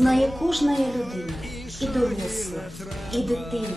знає кожна людина, і доросла, і дитина,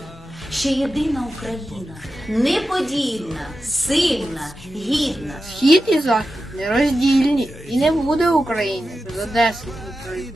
що єдина Україна, неподільна, сильна, гідна. Схід і захід нероздільні, і не буде України без Одеси,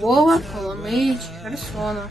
Львова, Коломиї чи Херсона.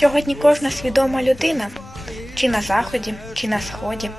Сьогодні кожна свідома людина, чи на заході, чи на сході,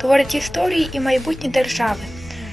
творить історії і майбутні держави.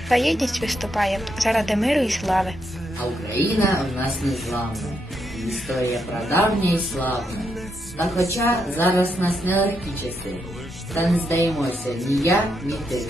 За єдність виступає заради миру і слави. А Україна у нас незламна, історія прадавня і славна. Та хоча зараз нас нелегкі часи, та не здаємося ні я, ні ти.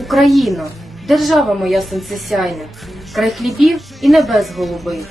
Україно, держава моя сонцесяйна, край хлібів і небес голубих.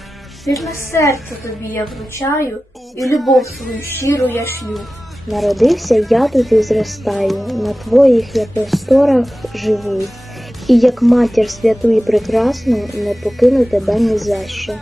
Вірне серце тобі я вручаю, і любов свою щиру я шлю. Народився я тут і зростаю, на твоїх я просторах живу. І як матір святу і прекрасну, не покину тебе ні за що.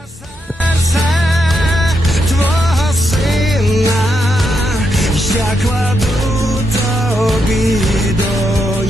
Я кладу тобі до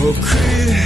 поки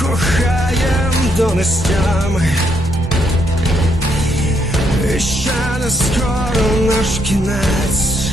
кохаєм донестями. І ще не скоро наш кінець,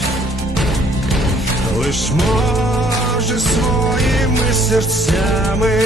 лиш може своїми серцями.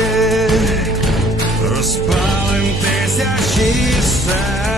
Розпалим тисячі сердець,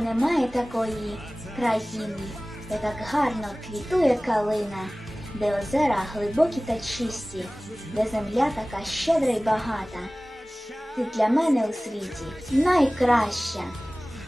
немає такої країни, де так гарно квітує калина, де озера глибокі та чисті, де земля така щедра й багата. Ти для мене у світі найкраща.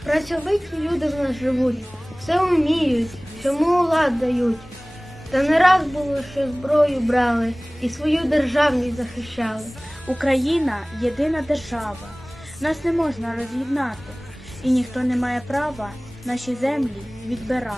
Працьовиті люди в нас живуть, все вміють, всьому лад дають. Та не раз було, що зброю брали і свою державність захищали. Україна єдина держава. Нас не можна роз'єднати, і ніхто не має права наші землі відбирати.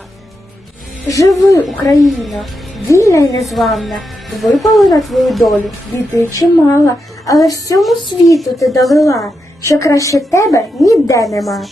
Живи, Україно, вільна й незламна, випала на твою долю, біди чимала, але всьому світу ти довела, що краще тебе ніде нема.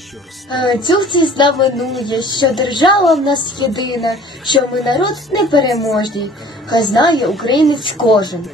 Цю всі знаменує, що держава в нас єдина, що ми народ непереможний, хай знає українець кожен.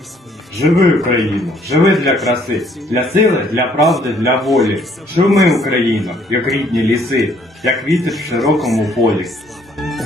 Живи, Україно, живи для краси, для сили, для правди, для волі. Шуми, Україно, як рідні ліси, як вітер в широкому полі.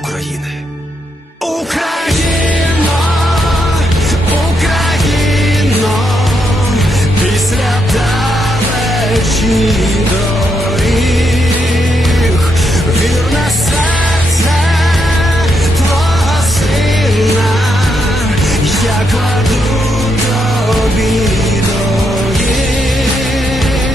України.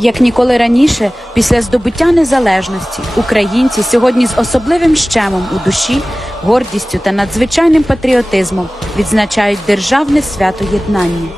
Як ніколи раніше, після здобуття незалежності, українці сьогодні з особливим щемом у душі, гордістю та надзвичайним патріотизмом відзначають державне свято єднання.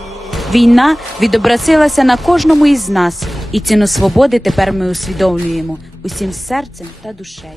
Війна відобразилася на кожному із нас, і ціну свободи тепер ми усвідомлюємо усім серцем та душею.